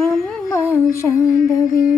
अम्ब शाम्भवी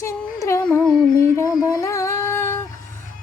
चन्द्रमौलिरबला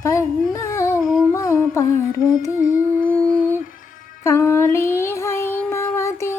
पद्मा उमा पार्वती काली हैमवती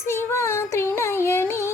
शिवा त्रिनयनी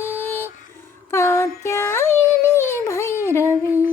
कात्यायिनी भैरवी।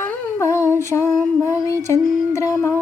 अम्ब शाम्भवि चन्द्रमौलिरबला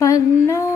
पद्मा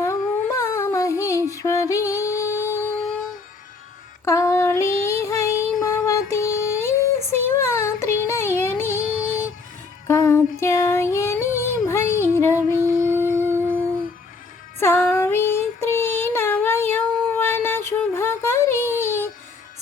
సావిత్రి నవయౌవన శుభకరి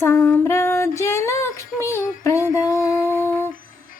సామ్రాజ్యలక్ష్మి ప్రదా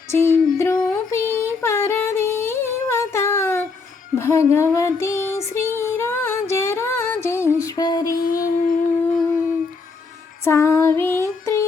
చిద్రూపీ పరదేవత భగవతి శ్రీరాజరాజేశ్వరి సావిత్రి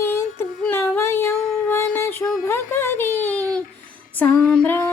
నవయౌవన శుభకరి సామ్రా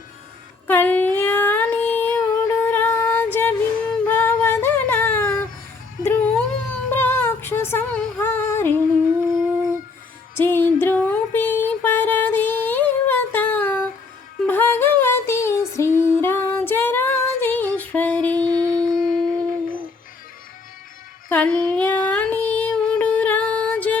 कल्याणी मुडुराजबिम्बावदना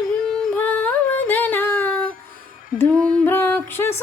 धूम्राक्षसंहारिणि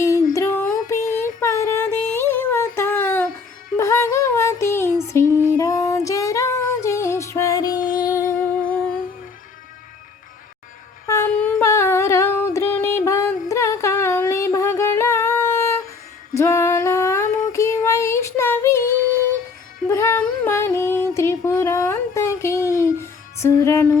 సురను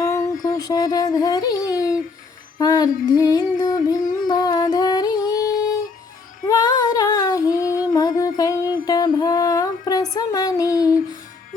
शङ्कुशरधरी अर्धेन्दुबिम्बाधरी वाराही वाराहि मधुपैटभासमनी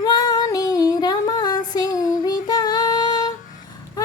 वाणी रमा सेविता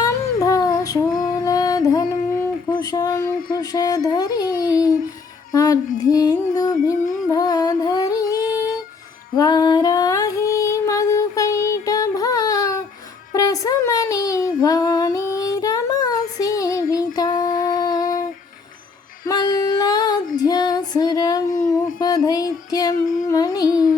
अम्भाधनु कुशं कुशधरी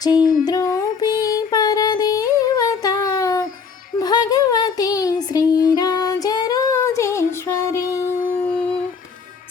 చిద్రూపీ పరదేవత భగవతి శ్రీరాజరాజేశ్వరి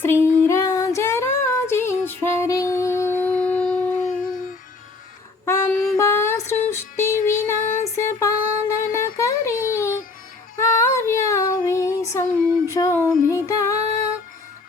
శ్రీరాజరాజేశ్వరి అంబా సృష్టి వినాశ పాలన కరి ఆర్యావే సంశోభిత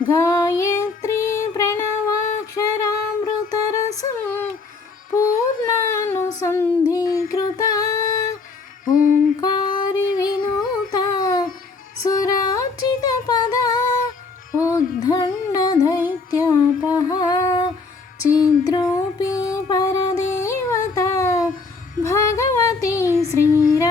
గాయే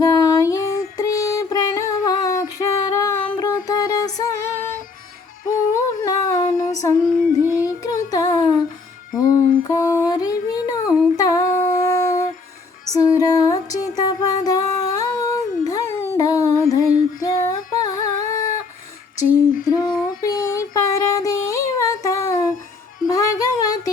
গা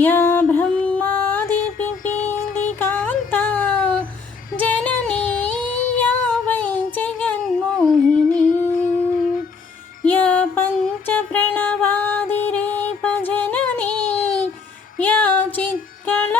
या ब्रह्मादिपिपीलिकान्ता जननी या वै जगन्मोहिनी। या पञ्चप्रणवादिरेपजननी या चित्कलामालिनी।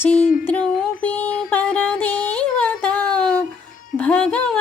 चिद्रूपी परदेवता भगव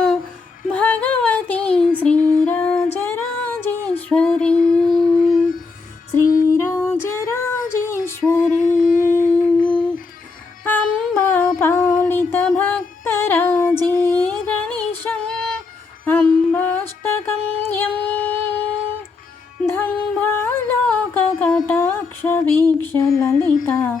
वीक्ष ललिता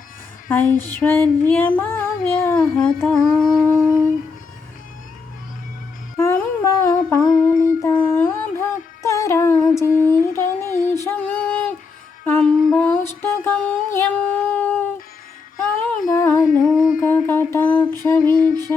ऐश्वर्यमाव्याहता। अम्बा पालिता भक्तराजीरनेशम् अम्बाष्टगम्यम्। अम्बालोककटाक्षवीक्ष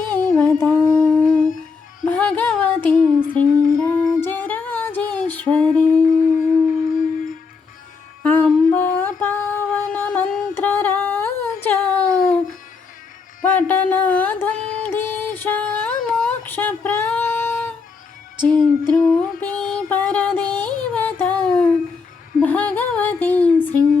भगवती श्रीराजराजेश्वरी